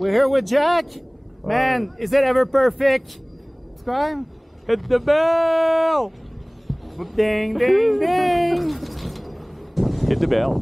We're here with Jack. Man, is it ever perfect? Subscribe. Hit the bell! Ding, ding, ding. Hit the bell.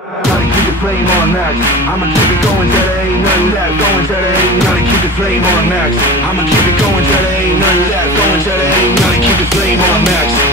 Gotta keep the flame on max. I'ma keep it going till there ain't nothing left. Going till there ain't nothing. Keep the flame on max. I'ma keep it going till there ain't nothing left. Going till there ain't nothing. Keep the flame on max.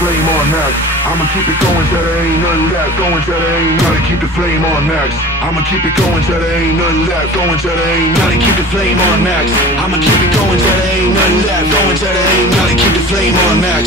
Flame on max. I'ma keep it going till there ain't nothing left. Going till there ain't nothing. Keep the flame on max. I'ma keep it going till there ain't nothing left. Going till there ain't nothing. Keep the flame on max. I'ma keep it going till there ain't nothing left. Going till there ain't nothing. Keep the flame on max.